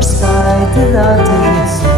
first fight without answer.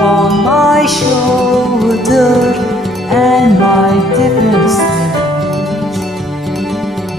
upon my shoulder and my different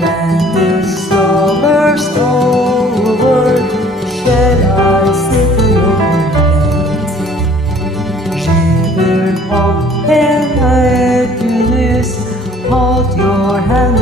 When the summer's over, shall I sleep your She of happiness, hold your hand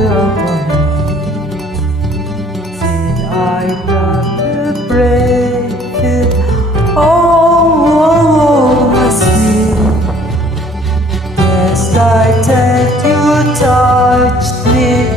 geçti.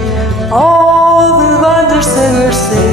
All the wonders ever since.